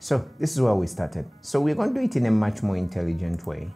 So this is where we started. So we're going to do it in a much more intelligent way.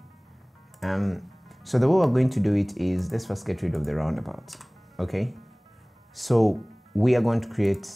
Um, so the way we're going to do it is, let's first get rid of the roundabout, okay? So we are going to create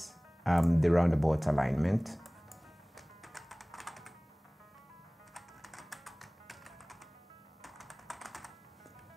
um, the roundabout alignment.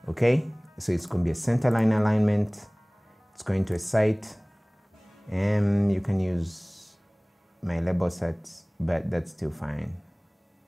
Okay, so it's going to be a center line alignment. It's going to a site and you can use my label set, but that's still fine.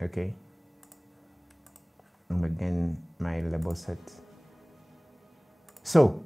Okay. And again, my label set. So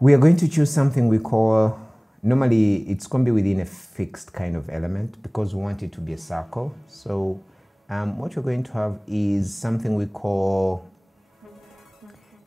we are going to choose something we call, normally it's going to be within a fixed kind of element because we want it to be a circle. So um, what we're going to have is something we call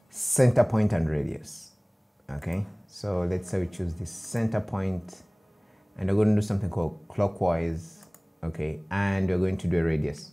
center point and radius. Okay, so let's say we choose this center point and we're going to do something called clockwise. Okay, and we're going to do a radius.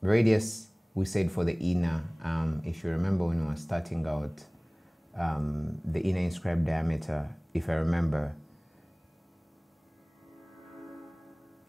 Radius, we said for the inner, um, if you remember when we were starting out, um, the inner inscribed diameter, if I remember,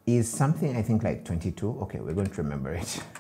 is something I think like 22. Okay, we're going to remember it.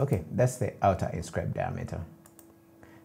Okay, that's the outer inscribed diameter.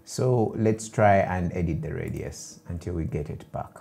So let's try and edit the radius until we get it back.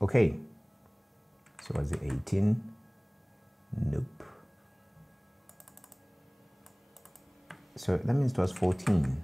Okay, so was it 18? Nope. So that means it was 14.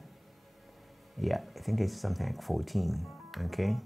Yeah, I think it's something like 14, okay?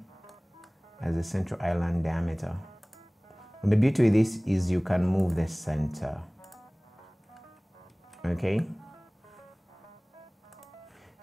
As the central island diameter. And the beauty with this is you can move the center okay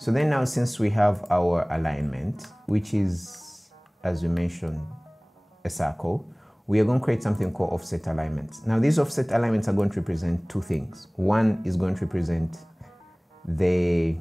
so then now since we have our alignment which is as we mentioned a circle we are going to create something called offset alignments now these offset alignments are going to represent two things. One is going to represent the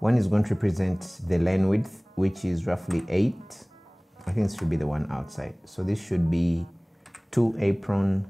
one is going to represent the line width which is roughly 8 I think this should be the one outside. So this should be 2 apron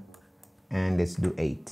and let's do 8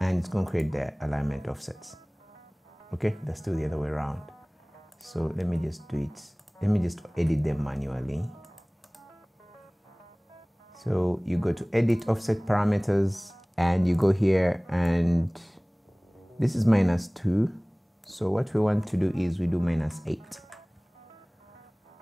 and it's going to create the alignment offsets. Okay, let's do the other way around. So let me just do it. Let me just edit them manually. So you go to edit offset parameters and you go here and this is minus 2. So what we want to do is we do minus 8.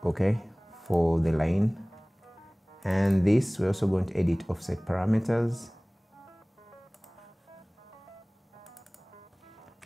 Okay, for the line. And this we're also going to edit offset parameters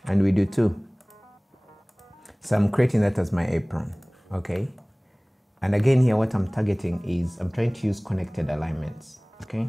and we do two. So I'm creating that as my apron, okay? And again here, what I'm targeting is I'm trying to use connected alignments, okay?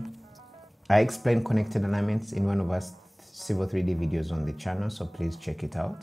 I explained connected alignments in one of our Civil 3D videos on the channel, so please check it out.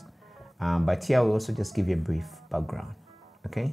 Um, but here I will also just give you a brief background, okay?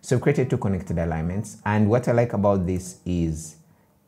So I've created two connected alignments, and what I like about this is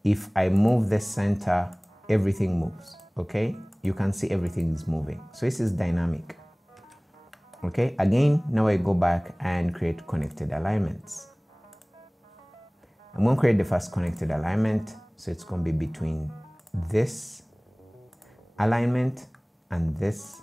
if I move the center, everything moves, okay? you can see everything is moving. So this is dynamic. Okay, again, now I go back and create connected alignments. I'm going to create the first connected alignment. So it's going to be between this alignment and this.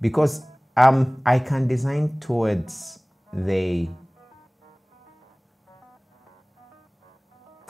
Because um, I can design towards the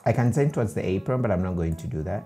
I can design towards the apron, but I'm not going to do that.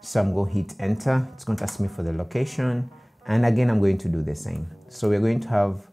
So I'm going to hit enter. It's going to ask me for the location. And again, I'm going to do the same. So we're going to have,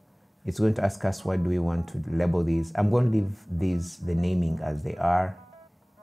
it's going to ask us what do we want to label these. I'm going to leave these, the naming as they are.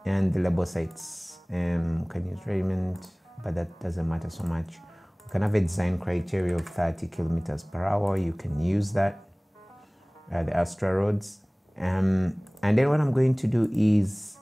And the label sites, um, can use Raymond, but that doesn't matter so much. We can have a design criteria of 30 kilometers per hour. You can use that, uh, the Astra roads. Um, and then what I'm going to do is,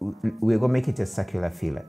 we're going to make it a circular fillet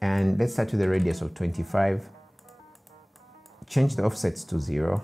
and let's start with the radius of 25 change the offsets to zero.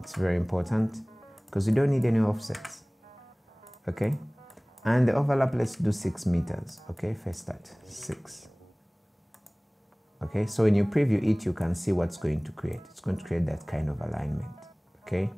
It's very important because you don't need any offsets okay? And the overlap let's do six meters okay? First start six okay? So when you preview it you can see what's going to create. It's going to create that kind of alignment okay?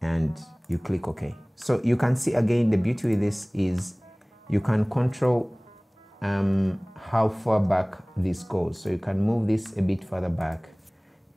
And you click ok so you can see again the beauty with this is you can control um, how far back this goes. So you can move this a bit further back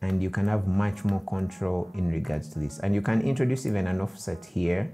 and you can have much more control in regards to this. And you can introduce even an offset here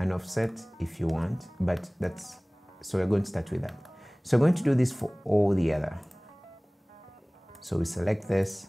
an offset if you want, but that's, so we're going to start with that. So we're going to do this for all the other. So we select this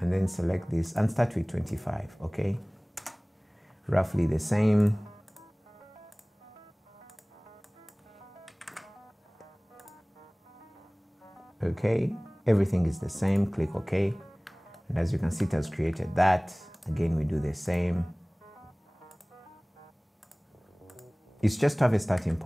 and then select this and start with 25, okay? Roughly the same. Okay, everything is the same, click OK. And as you can see, it has created that. Again, we do the same. It's just to have a starting.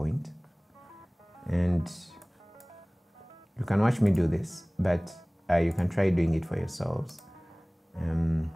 And you can watch me do this, but uh, you can try doing it for yourselves. Um,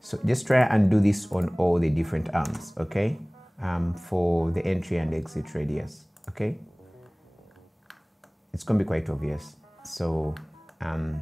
so just try and do this on all the different arms, okay? Um, for the entry and exit radius, okay? It's gonna be quite obvious. So um,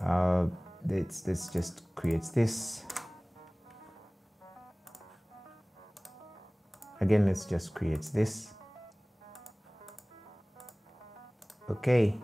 uh, this, this just creates this. Again, let's just create this. Okay.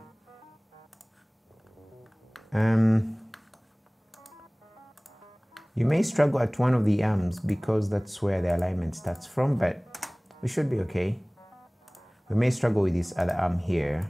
Um, you may struggle at one of the arms because that's where the alignment starts from, but we should be okay. We may struggle with this other arm here,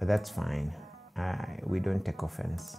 but that's fine. Uh, we don't take offense.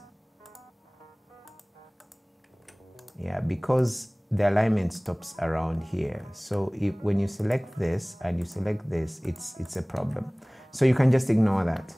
Yeah, because the alignment stops around here. So if, when you select this and you select this, it's, it's a problem. So you can just ignore that.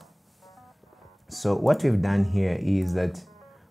So what we've done here is that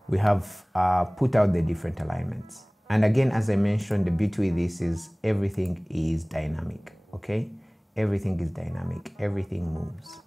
we have uh, put out the different alignments. And again, as I mentioned, the beauty with this is everything is dynamic, okay? Everything is dynamic, everything moves.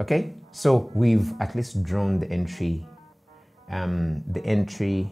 Okay, so we've at least drawn the entry, um, the entry,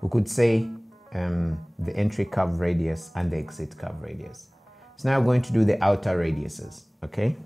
we could say um, the entry curve radius and the exit curve radius. So now we're going to do the outer radiuses, okay?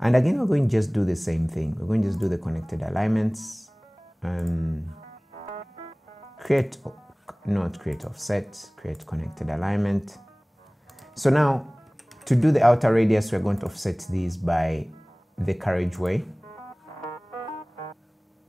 And again, we're going to just do the same thing. We're going to just do the connected alignments, um, create, not create offset, create connected alignment. So now, to do the outer radius, we're going to offset these by the carriageway.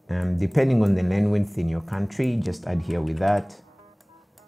Um, depending on the lane width in your country, just adhere with that.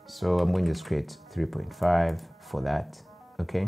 So I'm going to just create 3.5 for that, okay?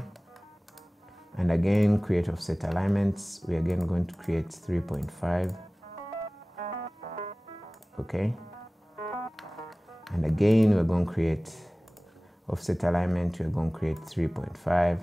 And again, create offset alignments. We're again going to create 3.5, okay? And again, we're going to create offset alignment. We're going to create 3.5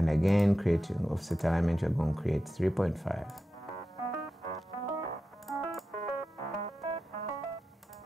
and again creating offset alignment you're going to create 3.5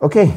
okay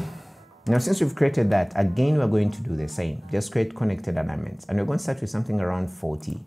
now since we've created that again we're going to do the same. Just create connected alignments. And we're going to start with something around 40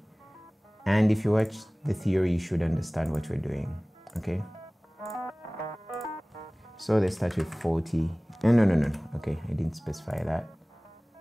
and if you watch the theory you should understand what we're doing okay? So let's start with 40 no no no no. Okay i didn't specify that.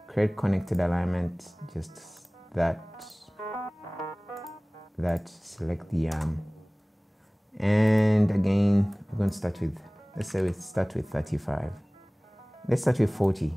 Create connected alignment just that that select the arm and again we're going to start with let's say we start with 35 let's start with 40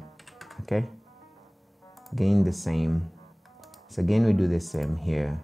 okay? Again the same. So again we do the same here.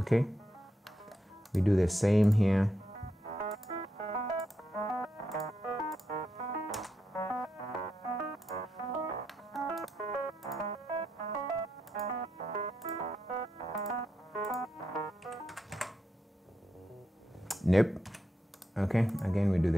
Okay? We do the same here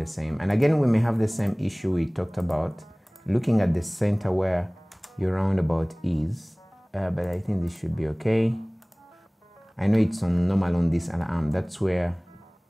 same. And again we may have the same issue we talked about, looking at the center where your roundabout is, uh, but I think this should be okay. I know it's on normal on this arm. That's where,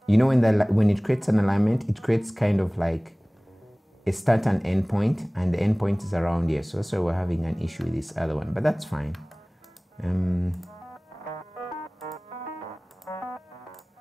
you know when, the, when it creates an alignment, it creates kind of like a start and end point, and the end point is around here. So that's why we're having an issue with this other one, but that's fine. Um,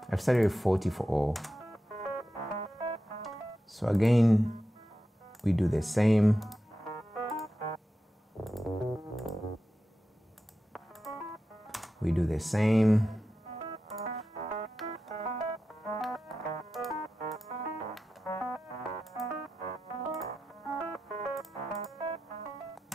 I've started with 40 for all. So again, we do the same. We do the same.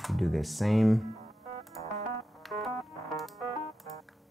We do the same.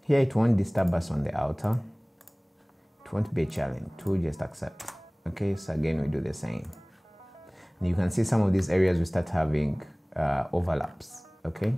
here it won't disturb us on the outer it won't be a challenge to just accept so again we do the same. And you can see some of these areas we start having uh, overlaps okay?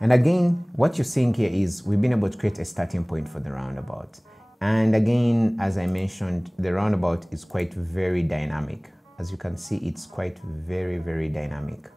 And again what you're seeing here is we've been able to create a starting point for the roundabout. And again as I mentioned the roundabout is quite very dynamic. As you can see it's quite very very dynamic.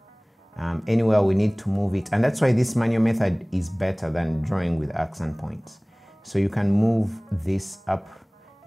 Um, anywhere we need to move it and that's why this manual method is better than drawing with accent points. So you can move this up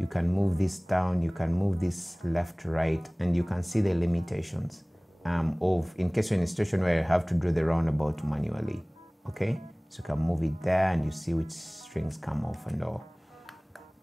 you can move this down you can move this left right and you can see the limitations um, of in case you're in a situation where you have to draw the roundabout manually okay? So you can move it there and you see which strings come off and all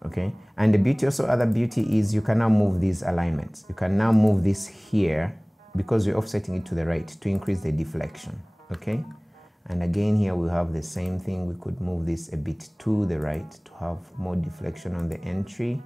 okay? And the beauty also other beauty is you can now move these alignments. You can now move this here because we're offsetting it to the right to increase the deflection okay and again here we have the same thing. We could move this a bit to the right to have more deflection on the entry.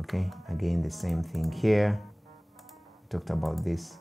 Okay again the same thing here. We talked about this.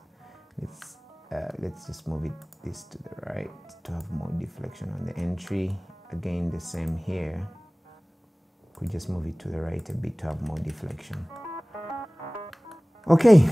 Let's uh, let's just move it this to the right to have more deflection on the entry. Again the same here. We just move it to the right a bit to have more deflection. Okay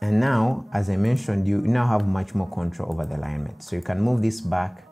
and now, as I mentioned, you now have much more control over the alignment. So you can move this back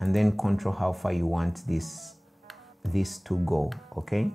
and then control how far you want this, this to go, okay?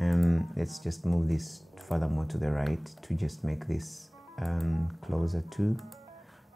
Um, let's just move this furthermore to the right to just make this um, closer to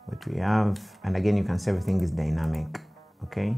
what we have. And again, you can see everything is dynamic, okay?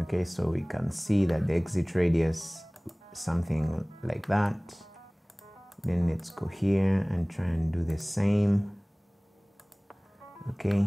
Okay, so we can see that the exit radius, something like that then let's go here and try and do the same. Okay.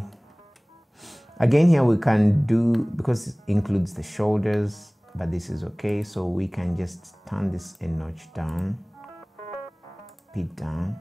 Again here we can do because it includes the shoulders but this is okay. So we can just turn this a notch down bit down.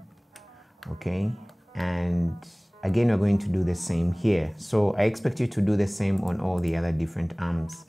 Okay. And again we're going to do the same here. So I expect you to do the same on all the other different arms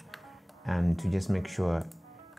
and to just make sure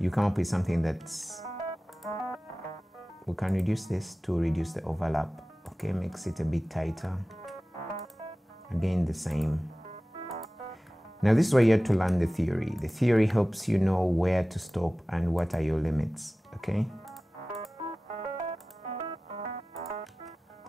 you come up with something that's we can reduce this to reduce the overlap okay? Makes it a bit tighter. Again the same. Now this is where you have to learn the theory. The theory helps you know where to stop and what are your limits okay?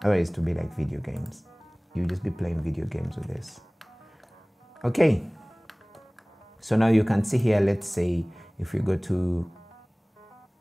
Otherwise to be like video games. You just be playing video games with this. Okay. So now you can see here let's say if we go to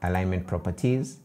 alignment properties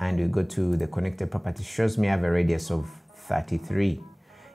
and we go to the connected property, shows me I have a radius of 33.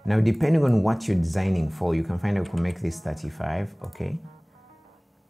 Now, depending on what you're designing for, you can find out we can make this 35, okay?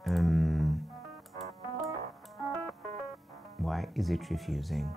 Um, why is it refusing?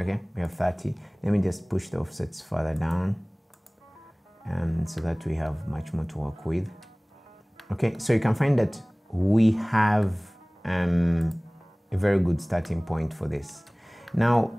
Okay, we have 30. Let me just push the offsets further down um, so that we have much more to work with. Okay, so you can find that we have um, a very good starting point for this. Now,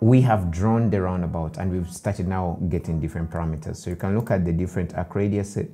we have drawn the roundabout and we've started now getting different parameters. So you can look at the different arc radiuses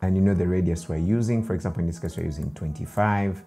and you know the radius we're using. For example, in this case, we're using 25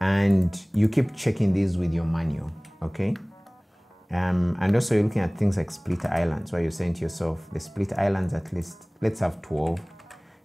and you keep checking these with your manual, okay? Um, and also you're looking at things like split islands where you're saying to yourself, the split islands at least, let's have 12.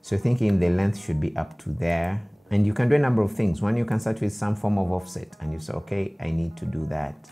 So thinking the length should be up to there and you can do a number of things. One, you can start with some form of offset and you say, okay, I need to do that.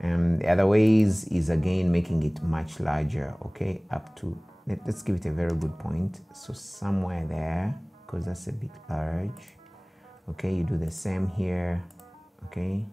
And the other ways is again making it much larger, okay, up to, let, us give it a very good point. So somewhere there, because that's a bit large. Okay, you do the same here, okay.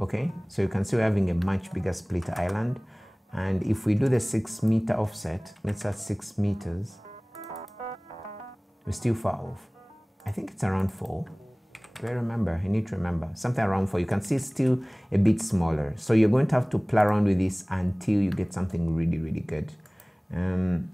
Okay so you can see we're having a much bigger split island. And if we do the six meter offset let's say six meters we're still far off. I think it's around four. Do I remember? I need to remember. Something around four. You can see it's still a bit smaller. So you're going to have to play around with this until you get something really really good. Um,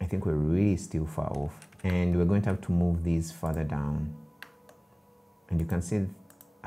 I think we're really still far off. And we're going to have to move these further down. And you can see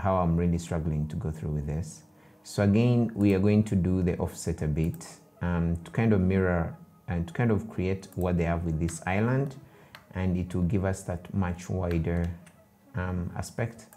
how I'm really struggling to go through with this. So again, we are going to do the offset a bit um, to kind of mirror and to kind of create what they have with this island and it will give us that much wider um, aspect.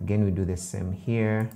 Again, we do the same here.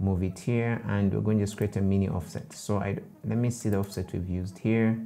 Move it here, and we're going to just create a mini offset. So I let me see the offset we've used here.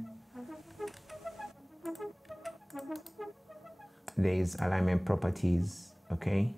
There is alignment properties, okay?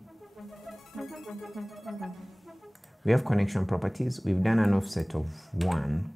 We have connection properties. We've done an offset of one.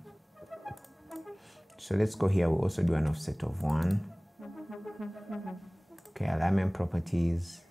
So let's go here. We'll also do an offset of one. Okay, alignment properties.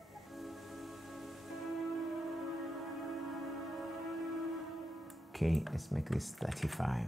Okay, let's make this 35.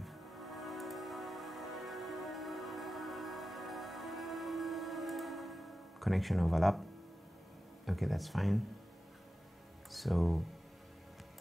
Connection overlap. Okay, that's fine. So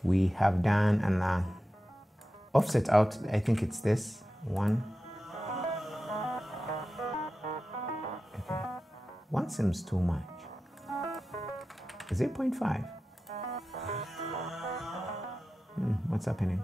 we have done an uh, offset out, I think it's this one. Okay. One seems too much. Is it 0.5? Hmm, what's happening?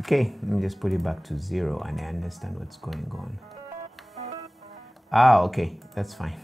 Okay, let me just put it back to zero and I understand what's going on. Ah, okay, that's fine.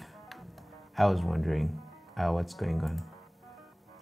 I was wondering uh, what's going on.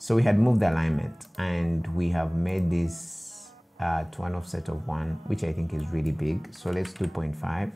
So we had moved the alignment and we have made this uh, to an offset of one, which I think is really big. So let's do 0.5.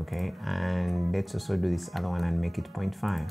Okay, and let's also do this other one and make it 0.5.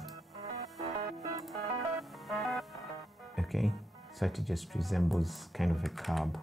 Okay, so it just resembles kind of a curb.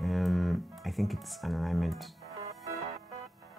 Um, I think it's an alignment.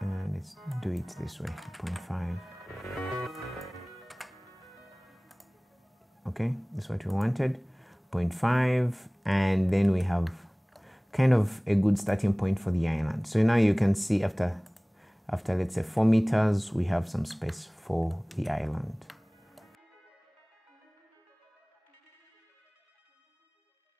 And let's do it this way, 0.5. Okay, that's what we wanted, 0.5. And then we have kind of a good starting point for the island. So now you can see after, after let's say four meters, we have some space for the island.